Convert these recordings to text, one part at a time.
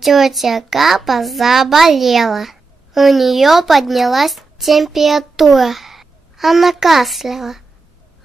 Тетя Капа заболела. У нее поднялась температура. Она кашляла.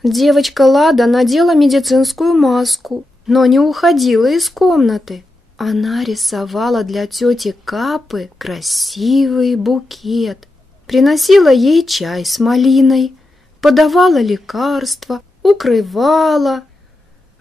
Девочка Лада надела медицинскую маску, но не уходила из комнаты. Она рисовала для тети Капы красивый букет, приносила ей чай с малиной, подавала лекарства, укрывала.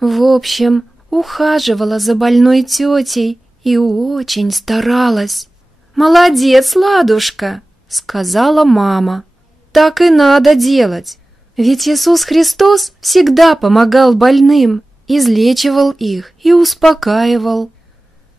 В общем, ухаживала за больной тетей и очень старалась. «Молодец, Ладушка!» — сказала мама. «Так и надо делать, ведь Иисус Христос всегда помогал больным, излечивал их и успокаивал».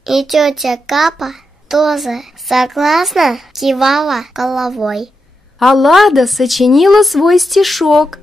И тетя Капа тоже согласно кивала головой. А Лада сочинила свой стишок.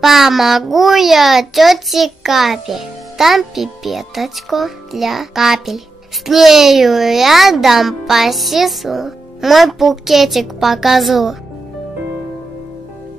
Помогу я тете Капе, там пипеточку для капель. С нею рядом посису, мой букетик покажу.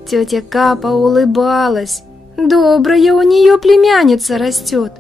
Тетя Капа улыбалась. Добрая у нее племянница растет.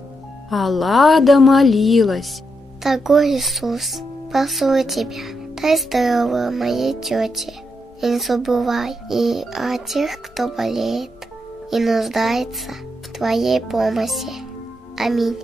А Лада молилась. Дорогой Иисус, прошу тебя, дай здоровье моей тете. И не забывай и о тех, кто болеет и нуждается в твоей помощи. I mean,